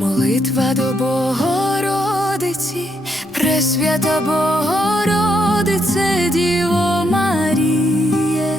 Молитва до Богородиці, Пресвята Богородице, Діво Маріє,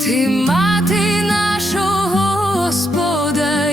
ти мати нашого Господа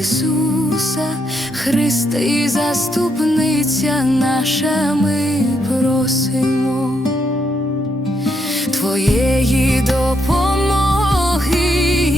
Ісуса, Христа і заступниця наша, ми просимо Твоєї допомоги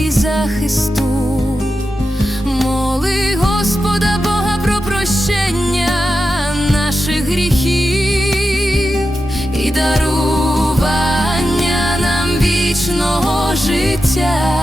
і захисту. Життя.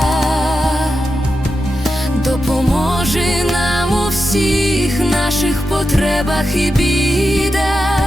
Допоможи нам у всіх наших потребах і бідах.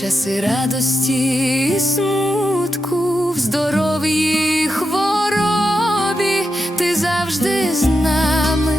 Часи радості і смутку, в здоров'ї хворобі, ти завжди з нами,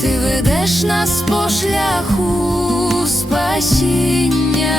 ти ведеш нас по шляху спасіння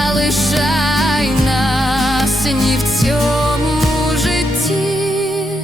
залишай нас ні в цьому житті,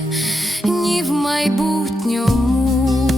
ні в майбутньому,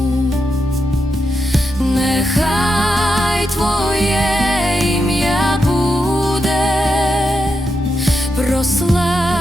нехай твоє ім'я буде прославлено